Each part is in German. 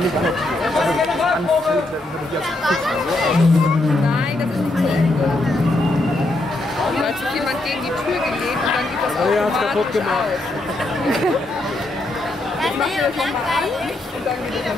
Nein, das ist nicht so. Da hat sich jemand gegen die Tür gelegt und dann geht das automatisch Ja, es kaputt gemacht. Ich mache das nochmal an und dann geht es. Da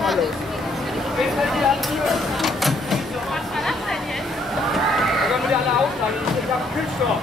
können wir alle aufladen. Ich habe einen Kühlstoff.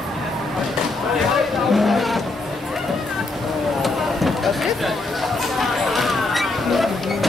Das ist es.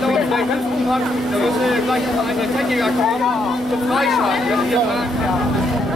dauern. Vielleicht kannst du umpacken. Da müssen wir gleich noch eine Techniker kommen zum Freischalten. Wenn ihr fragt.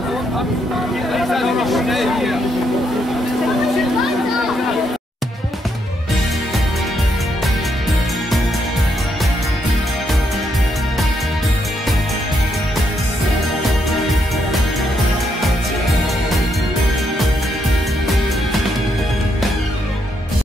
So, ab. Ich sage noch schnell hier.